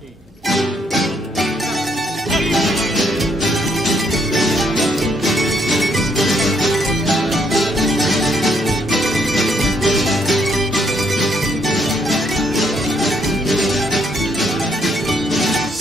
Se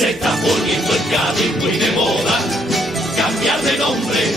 está poniendo el Cádiz muy de moda, cambiar de nombre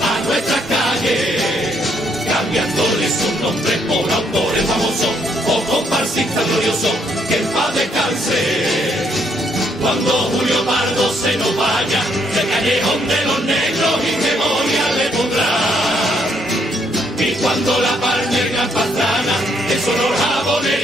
a nuestra calle, cambiándole su nombre por autores famosos o comparsistas gloriosos que en paz descanse.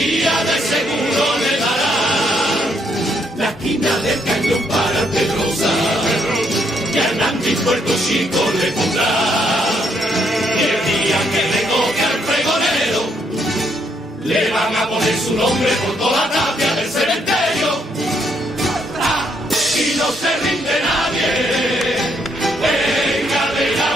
Jabonería de seguro le dará. La esquina del cañón para Pedrosa, y a Hernández Puerto Chico le pondrá.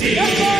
Gana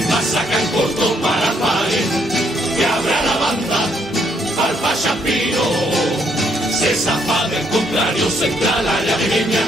den más sacan corto para pares, que abra la banda, alfa champino, se zafa del contrario, a la leña,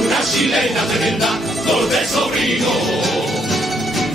una chilena tremenda, gol de sobrino.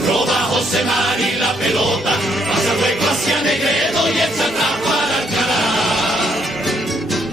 Roba José Mari la pelota, pasa luego hacia Negredo y echa atrás para Alcalá.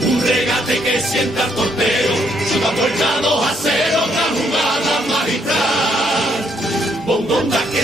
Un regate que sienta el portero, chuta puerta 2 a 0,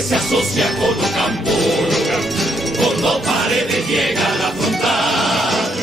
se asocia con Ocampo, con dos paredes llega a la frontal.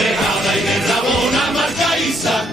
Dejada y de Rabona marca Isa,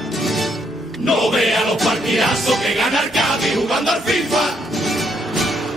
no vea los partidazos que gana Cádiz jugando al FIFA.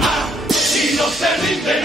Ah, si no se rinde